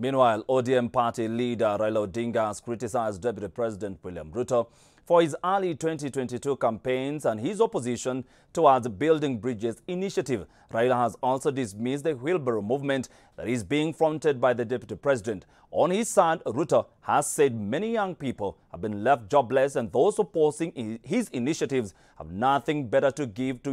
Meanwhile, ODM party leader Raila Odinga has criticized Deputy President William Ruto for his early 2022 campaigns and his opposition towards the Building Bridges initiative. Raila has also dismissed the wheelbarrow movement that is being fronted by the Deputy President. On his side, Ruto has said many young people have been left jobless and those opposing his initiatives have nothing better to give to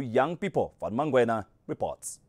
young people. Fatuma Ngwena reports.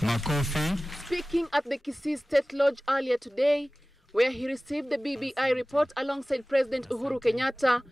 Makofi. Speaking at the Kisii State Lodge earlier today, where he received the BBI report alongside President Uhuru Kenyatta,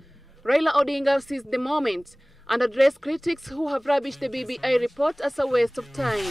Raila Odinga seized the moment and addressed critics who have rubbished the BBI report as a waste of time.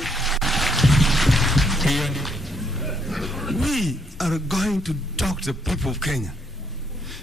We are going to talk to the people of Kenya.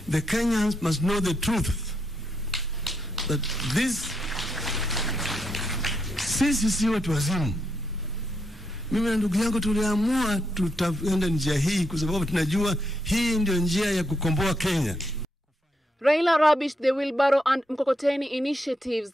The Kenyans must know the truth that this sisi si watu wazimu. Mimi na ndugu yangu tuliamua tutaenda njia hii kwa sababu tunajua hii ndio njia ya kukomboa Kenya. Raila rubbished the wheelbarrow and mkokoteni initiatives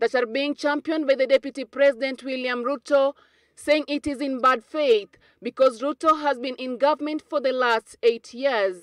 that are being championed by the Deputy President William Ruto, saying it is in bad faith because Ruto has been in government for the last eight years.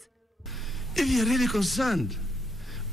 If you're really concerned,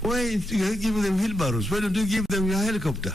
why you give them wheelbarrows? Why don't you give them your helicopter?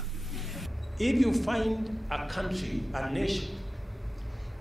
If you find a country, a nation,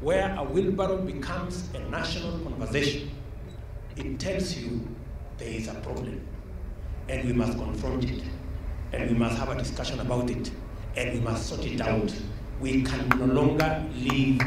where a wheelbarrow becomes a national conversation, it tells you there is a problem and we must confront it and we must have a discussion about it and we must sort it out. We can no longer live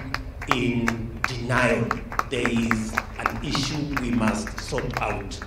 in denial. There is an issue we must sort out.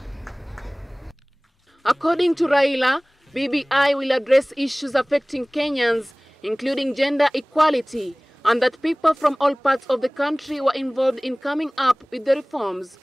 According to Raila, BBI will address issues affecting Kenyans, including gender equality, and that people from all parts of the country were involved in coming up with the reforms.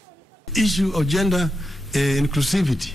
issue of gender uh, inclusivity,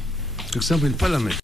for example, in parliament.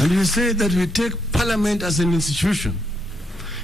And we say that we take parliament as an institution,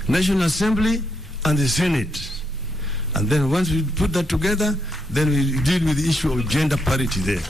National Assembly and the Senate. And then once we put that together, then we deal with the issue of gender parity there.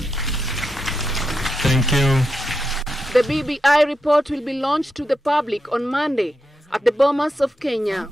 Thank you. The BBI report will be launched to the public on Monday at the Bomas of Kenya.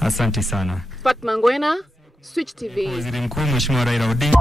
Asante sana. Fatma Ngwena, Switch TV. Waziri Mkuu Mheshimiwa Raila Odinga